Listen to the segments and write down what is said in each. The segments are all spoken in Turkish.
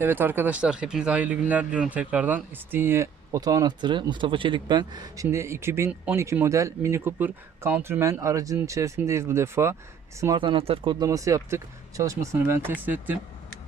Evet arkadaşlar hepinize hayırlı günler diliyorum tekrardan. İstinye Oto Anahtarı Mustafa Çelik ben. Şimdi 2012 model Mini Cooper Countryman aracının içerisindeyiz bu defa. Smart anahtar kodlaması yaptık. Çalışmasını ben test ettim.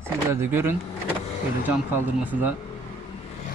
Sizler de görün. Böyle cam kaldırması da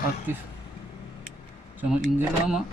aktif. Camı indirdi ama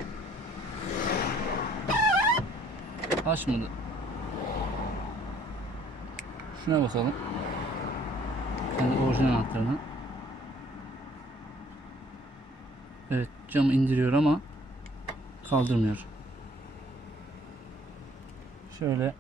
açmadı. Şuna basalım. Orijinal anahtarına. Evet camı indiriyor ama kaldırmıyor. Şöyle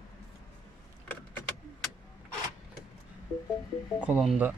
kolonda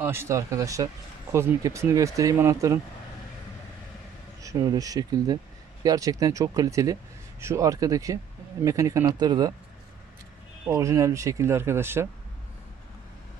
açtı arkadaşlar. Kozmik yapısını göstereyim anahtarın. Şöyle şu şekilde. Gerçekten çok kaliteli. Şu arkadaki mekanik anahtarı da orijinal bir şekilde arkadaşlar.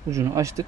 Ucunu açtık.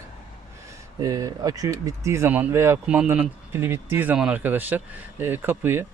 Ee, akü bittiği zaman veya kumandanın pili bittiği zaman arkadaşlar e, kapıyı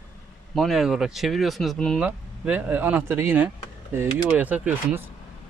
manuel olarak çeviriyorsunuz bununla ve e, anahtarı yine e, yuvaya takıyorsunuz.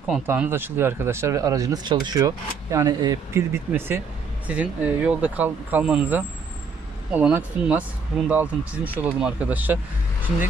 Kontağınız açılıyor arkadaşlar ve aracınız çalışıyor. Yani e, pil bitmesi sizin e, yolda kal- kalmanıza olanak sunmaz. Bunun da altını çizmiş olalım arkadaşlar. Şimdi e,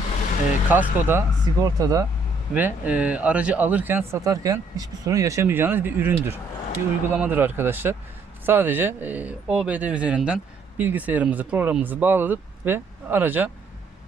kaskoda, sigortada ve e, aracı alırken, satarken hiçbir sorun yaşamayacağınız bir üründür. Bir uygulamadır arkadaşlar. Sadece e, OBD üzerinden bilgisayarımızı, programımızı bağladık ve araca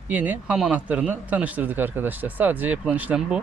yeni ham anahtarını tanıştırdık arkadaşlar. Sadece yapılan işlem bu.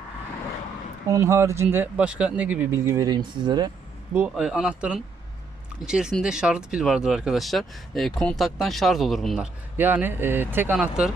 Onun haricinde başka ne gibi bilgi vereyim sizlere? Bu e, anahtarın içerisinde şarjlı pil vardır arkadaşlar. E, kontaktan şarj olur bunlar. Yani e, tek anahtar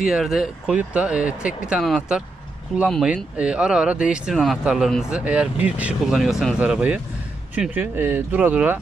bir yerde koyup da e, tek bir tane anahtar kullanmayın. E, ara ara değiştirin anahtarlarınızı. Eğer bir kişi kullanıyorsanız arabayı. Çünkü e, dura dura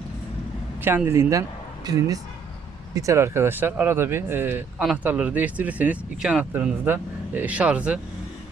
kendiliğinden piliniz biter arkadaşlar. Arada bir e, anahtarları değiştirirseniz iki anahtarınız da e, şarjı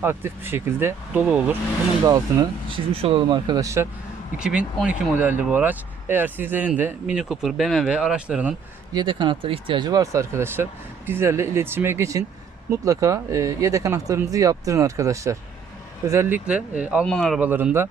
aktif bir şekilde dolu olur. Bunun da altını çizmiş olalım arkadaşlar. 2012 modelli bu araç. Eğer sizlerin de Mini Cooper, BMW araçlarının yedek anahtar ihtiyacı varsa arkadaşlar bizlerle iletişime geçin. Mutlaka e, yedek anahtarınızı yaptırın arkadaşlar. Özellikle e, Alman arabalarında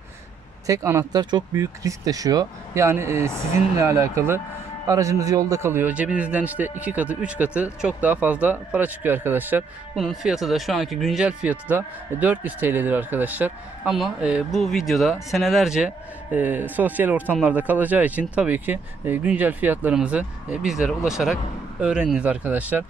tek anahtar çok büyük risk taşıyor. Yani e, sizinle alakalı aracınız yolda kalıyor. Cebinizden işte iki katı, üç katı çok daha fazla para çıkıyor arkadaşlar. Bunun fiyatı da şu anki güncel fiyatı da e, 400 TL'dir arkadaşlar. Ama e, bu videoda senelerce e, sosyal ortamlarda kalacağı için tabii ki e, güncel fiyatlarımızı e, bizlere ulaşarak öğreniniz arkadaşlar.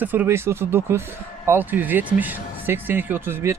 0539 670 82 31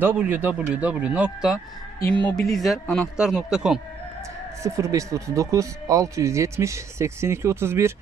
www.immobilizeranahtar.com 0539 670 82 31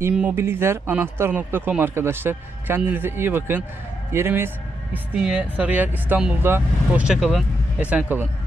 immobilizeranahtar.com arkadaşlar. Kendinize iyi bakın. Yerimiz İstinye, Sarıyer, İstanbul'da. Hoşça kalın. Esen kalın.